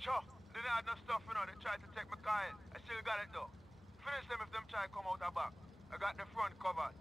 Sure, they didn't have no stuff, you know. They tried to take my car in. I still got it, though. Finish them if them try to come out the back. I got the front covered.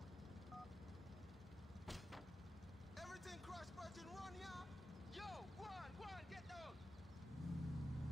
Everything crash, Virgin, run, yeah? Yo, go on, get down.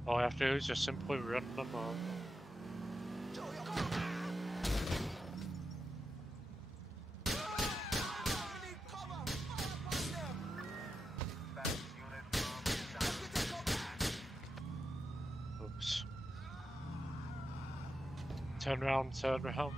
All I have to do is just simply run them over. Around, turn around.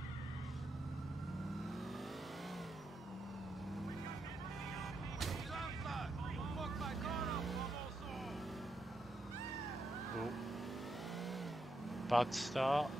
Ooh. Bad start.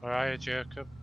Where are you, Jacob?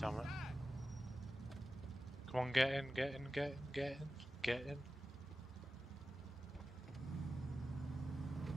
Damn it. Come on, get in, get in, get in, get in, get in.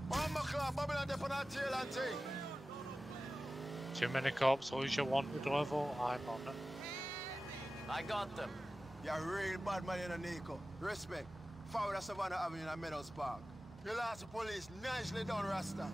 Bomber club, Babylon dep on our tail and thing. Too many cops, who's your wanted level? I'm on it. I got them. You're a real bad man in a Niko. Respect. Forward of Savannah Avenue in a Meadows Park. You lost the police nicely done, Rasta.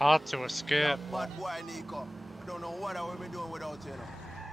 Hard to escape. Yeah, bad boy, Niko. I don't know what I will be doing without you. Know.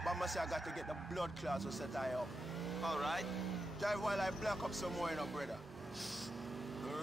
But I must say I got to get the blood clots to set I up. All right. Drive while I black up some more, you know, brother.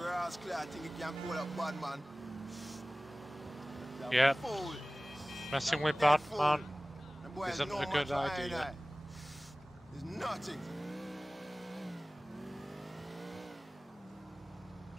Rascal, I think he can pull a bad man. Yeah. Messing with dead Batman fool. Them boys isn't know a good for I and idea. I. It's nothing.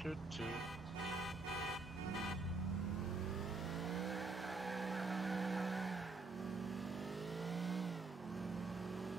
Doo doo.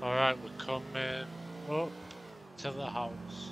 Alright, we're coming up to the house.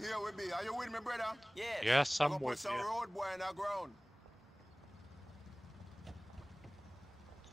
Here we be. Are you with me, brother? Yes. Yes, I'm I'm gonna put with some you. road boy in the ground.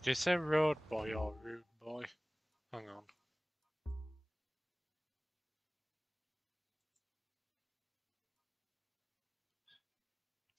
Did you say road boy or rude boy? Hang on.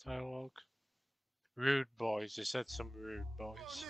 Dialogue. Rude boys, you said some rude boys.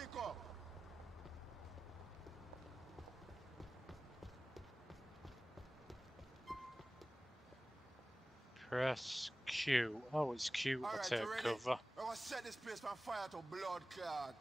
Press Q. Oh, it's Q to Alright, take cover. Gonna set this place on fire to blood clot.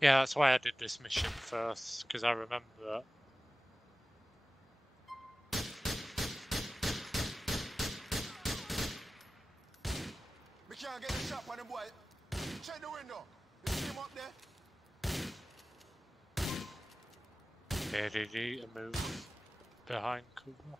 Yeah, that's why I did this mission first, because I remember can't get the shot on the boy. Check the window. You see him up there? Move behind cover.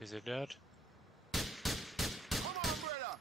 Is he dead? Come on, brother.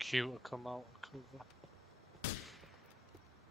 Q to come out of cover. Oh, Come on yourself, brethren. I ain't out of Togo, I ain't as a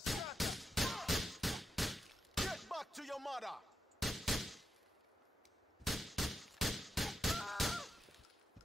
scatter. Get back to your mother.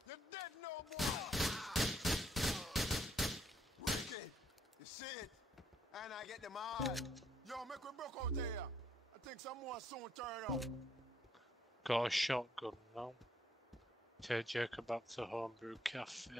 You're dead no more. Wicked. You see it? And I get them all. Yo, make we broke out here. Think some more soon turn up. got a shotgun now. Take Jacob back to Homebrew Cafe.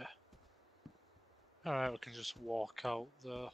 Alright, we can just walk out there.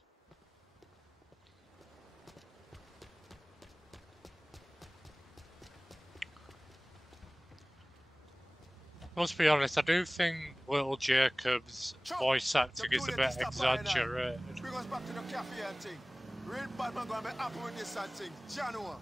Let's be honest, I do think little Jacob's voice acting is a bit exaggerated. Bring us back to the cafe and thing. Real bad man gonna be happy with this and thing. Janua.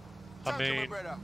I Thank you, my mean- brother.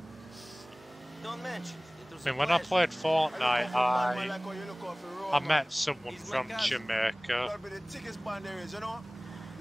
Don't mention. It was I mean, when I played Fortnite, look out for bad man I like how you look out for road I met someone from. Jamaica. That'll be the thickest band there is, you know?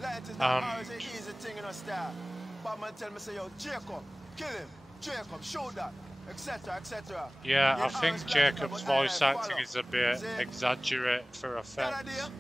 Light is not Um, always an easy thing in a style. Bad man tell me, say, yo, Jacob, kill him. Jacob, show that. etc., etc. Yeah, Yeah, I think Jacob's voice acting is a bit exaggerated for effect. idea?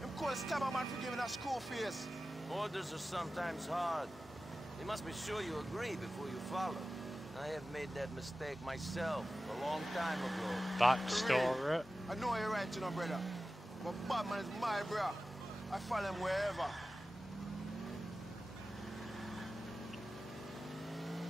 Them could stab man for giving us school fees. Orders are sometimes hard. You must be sure you agree before you follow. I have made that mistake myself a long time ago. Backstory. I know you're right, you know, brother. But Batman is my bro. I follow him wherever.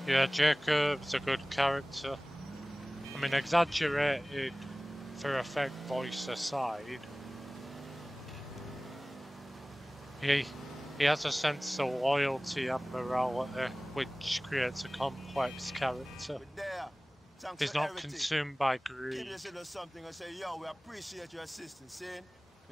Yeah, Jacob's a good character. I mean, exaggerated for effect voice aside. He, he has a sense of loyalty and morality, which creates a complex character. But there, thanks He's not everything. consumed by greed. this into something and say, yo, we appreciate your assistance, see?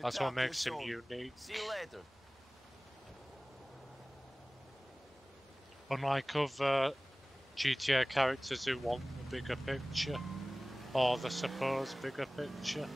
That's what makes him soul. unique. See you later. Unlike other GTA characters who want the bigger picture, or the supposed bigger picture.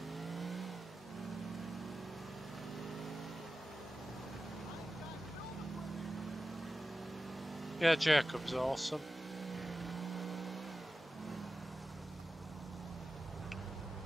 Yeah, Jacob's awesome.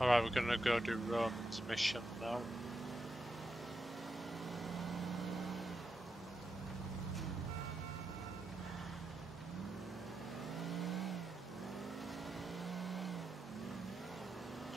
Alright, we're gonna go do Roman's mission now.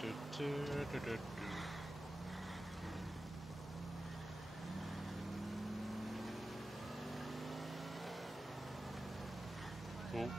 Do, do, do, do, do.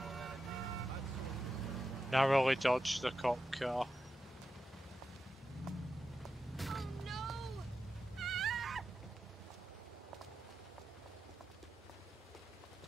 Narrowly dodged the cop car. Oh no!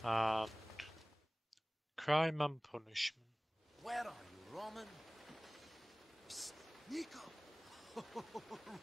And crime and punishment. Where are you, Roman? Niko,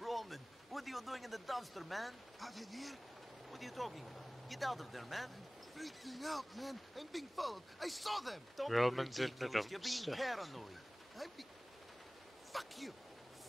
Roman, what are you doing in the dumpster, man? out in here, What are you talking about? Get out of there, man. Freaking out, man. I'm being followed. I saw them. Don't be Roman's in the ridiculous. You're being dumpster. paranoid. I'm be... Fuck you.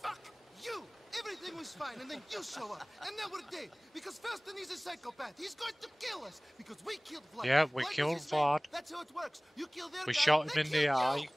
Fuck you. Everything was fine, and then you show up. And now we're dead. Because Felton is a psychopath. He's going to kill us. Because we killed Vlad. Yeah, we Vlad killed his. Vlad. That's how it works. You kill their We guy, shot him in the kill eye. you.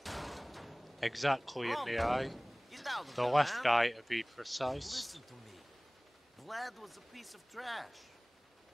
Exactly in the Roman, eye. Get out of The there, left man. eye to be precise. Listen to me. Vlad was a piece of trash.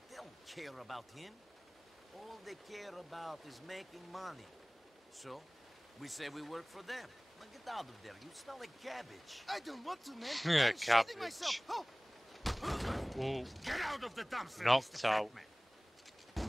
They don't care about him. All they care about is making money. So, we say we work for them. Now get out of there. You smell like cabbage. I don't want to, man. Yeah, I'm cabbage. myself. Oh, Ooh, Get out of the dumpster, Knocked Mr. out. Fatman.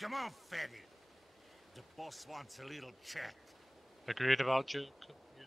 Come on, Fatty. The boss wants a little chat. agreed about you. Yeah.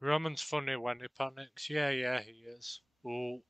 Roman's funny when he panics. Yeah, yeah, he is. Ooh.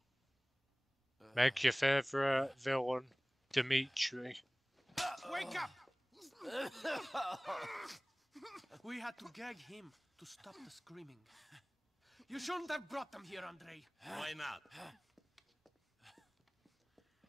Make your favourite villain, Dimitri. Wake up! We had to gag him to stop the screaming. You shouldn't have brought them here, Andrei. Why not?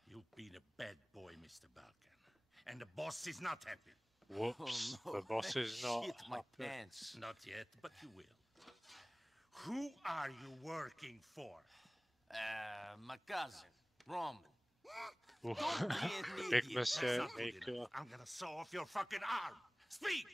You've been a bad boy, Mr. Balkan. And the boss is not happy. Whoops, Oh, no. the boss is not Shit my happy. pants. Not yet, but you will. Who are you working for? Uh, my cousin, Roman. Ooh, Don't be an Big. Mistake, Niko. I'm gonna saw off your fucking arm. Speak!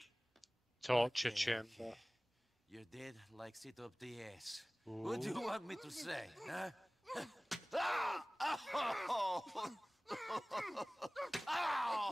Torture Okay, chamber. You're dead like sit up the ass. What do you want me to say, huh? Very funny. Oh. Oh.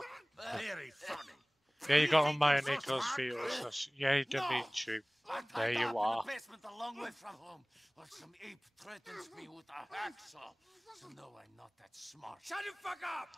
Yeah, you got on my I'm so Niko's smart? feels. That's- Yeah, Dimitri. I There tied you up are. In the basement a long way from home. But some ape threatens me with a hacksaw. So no, I'm not that smart. Shut the fuck up!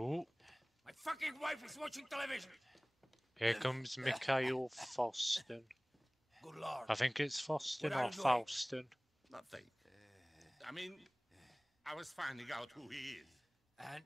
Ooh, My fucking wife is watching television. here comes Mikhail Faustin. Good lord. I think it's Faustin What or you? Faustin. Nothing. I mean, I was finding out who he is. And?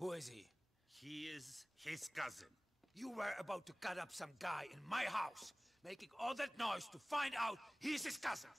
Who is he? He is his cousin. You were about to cut up some guy in my house, making all that noise to find out he's his cousin.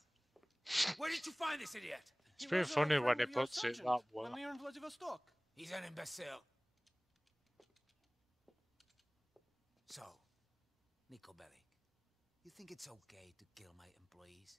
Where did you find this idiot? It's pretty funny when he puts it that way. we were in Vladivostok. He's an imbecile. So, Niko Bellic, you think it's okay to kill my employees?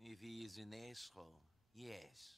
If he is an asshole, yes.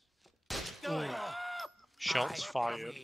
Shots I fired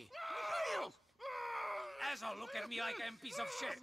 asshole look at me like I'm a piece of shit.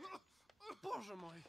Boże mój.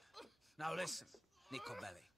Now listen, Niko Bellic.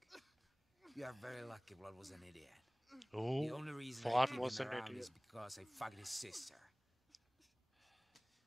You are very lucky Vlad was an idiot. Oh, the only reason Vlad was an idiot. is because I fucked his sister.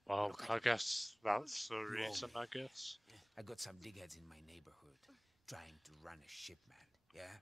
Well, I guess that's the reason, I guess. I got some digheads in my neighborhood trying to run a shipment, yeah?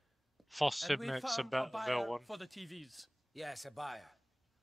Faustin makes a better villain. For the TVs. Yes, a buyer.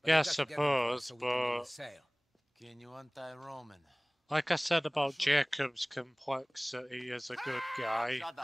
But yes, suppose, but... Sale. Can you untie Roman? Like I said about Jacob's complexity as a good guy, Shut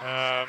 um, Roman.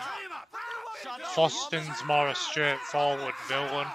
Shut up! Faustin's more a straightforward villain,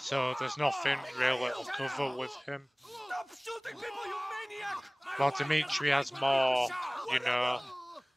so there's nothing really to cover with him. Stop shooting people, you maniac! While Dimitri has more, you know,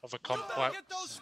of a complex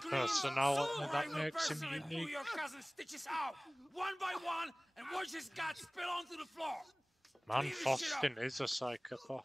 personality that makes him pull unique. your cousin stitches out, one by one, and watch his guts spill onto the floor. Man, Clean this shit up. Faustin is a psychopath.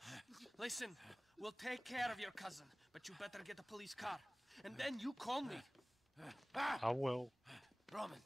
Listen, we'll take care of your cousin, but you better get a police car. And then you call me. I will. Roman,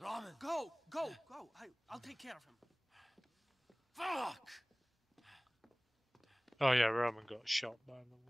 Roman, Go, go, go. I, I'll take care of him. fuck! Oh yeah, Roman got shot by them.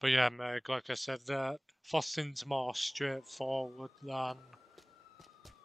But yeah, Meg, like I said, uh, that Faustin's more straightforward than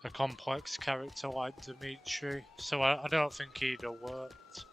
a complex character like Dimitri, so I, I don't think he'd have worked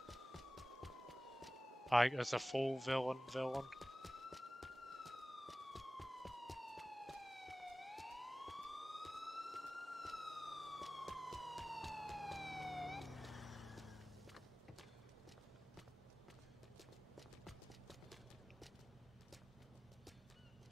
like as a full villain villain.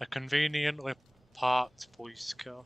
A conveniently parked police car.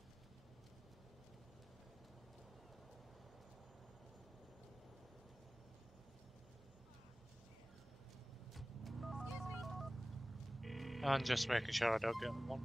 And just making sure I don't get one.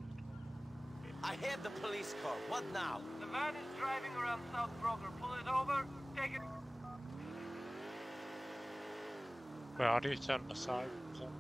I have the police car. What now? The van is driving around South Broker. Pull it over, take it. Wait, how do you turn the sirens on?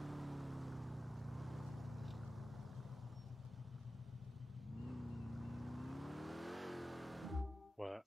Where?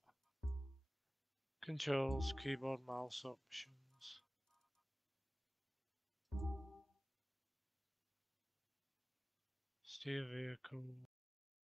Controls, keyboard, mouse options. teve, com